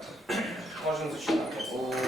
Так, можемо зачинати.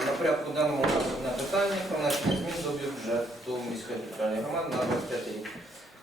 На порядку денному у нас одне питання про внесення змін до бюджету міської територіальної громади на 25 рік.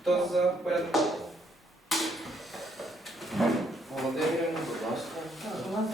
Хто за порядок? Володимирівна, будь ласка. У нас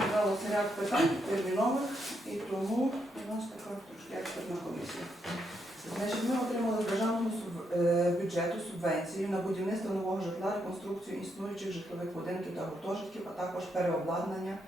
зібралося ряд питань термінових, і тому у нас така трошки експертна комісія. Значить, ми отримали з державного суб- е, бюджету субвенцію на будівництво нового житла, реконструкцію існуючих житлових будинків та гуртожитків, а також переобладнання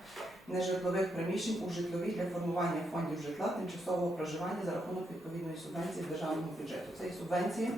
нежитлових приміщень у житлові для формування фондів житла тимчасового проживання за рахунок відповідної субвенції з державного бюджету. Це є субвенції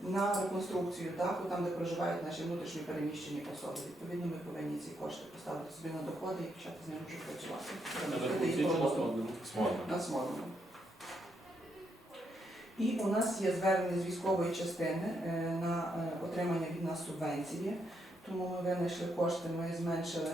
на реконструкцію даху, там, де проживають наші внутрішні переміщені особи. Відповідно, ми повинні ці кошти поставити собі на доходи і почати з ними вже працювати. На Смольному. І у нас є звернення з військової частини е, на е, отримання від нас субвенції, тому ми винайшли кошти, ми зменшили,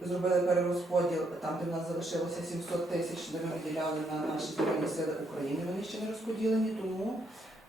зробили перерозподіл там, де в нас залишилося 700 тисяч, де ми виділяли на наші Збройні Сили України, вони ще не розподілені, тому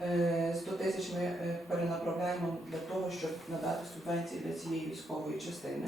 е, 100 тисяч ми е, перенаправляємо для того, щоб надати субвенції для цієї військової частини.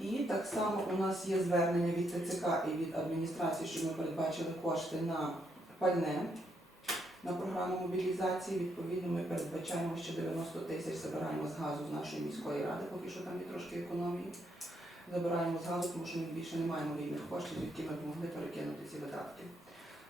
І так само у нас є звернення від ТЦК і від адміністрації, що ми передбачили кошти на пальне на програму мобілізації. Відповідно, ми передбачаємо ще 90 тисяч, забираємо з газу з нашої міської ради, поки що там є трошки економії. Забираємо з газу, тому що ми більше не маємо вільних коштів, які ми б могли перекинути ці видатки.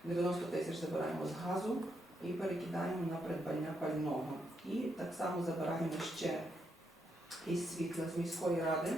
90 тисяч забираємо з газу і перекидаємо на придбання пального. І так само забираємо ще із світла з міської ради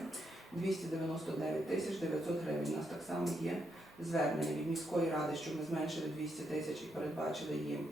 299 тисяч 900 гривень. У нас так само є звернення від міської ради, що ми зменшили 200 тисяч і передбачили їм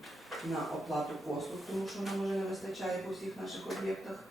на оплату послуг, тому що нам вже не вистачає по всіх наших об'єктах.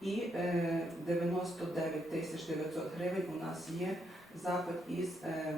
І е, 99 тисяч 900 гривень у нас є запит із е,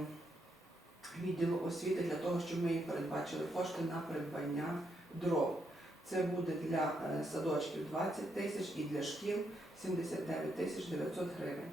відділу освіти для того, щоб ми їм передбачили кошти на придбання дров. Це буде для е, садочків 20 тисяч і для шкіл 79 тисяч 900 гривень.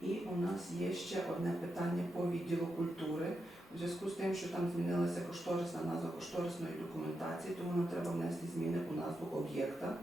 І у нас є ще одне питання по відділу культури. У зв'язку з тим, що там змінилася кошторисна назва кошторисної документації, тому нам треба внести зміни у назву об'єкта.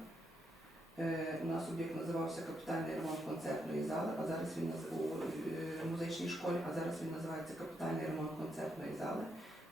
Е, у нас об'єкт називався капітальний ремонт концертної зали, а зараз він наз- у е, музичній школі, а зараз він називається капітальний ремонт концертної зали,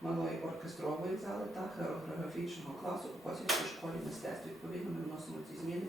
малої оркестрової зали та хореографічного класу у Косівській школі мистецтв. Відповідно, ми вносимо ці зміни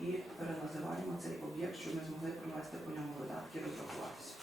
і переназиваємо цей об'єкт, щоб ми змогли провести по ньому видатки і розрахуватися.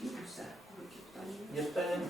І все. Які питання? Є питання?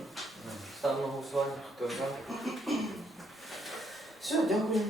Ставимо на голосування. Хто за? Все, дякую.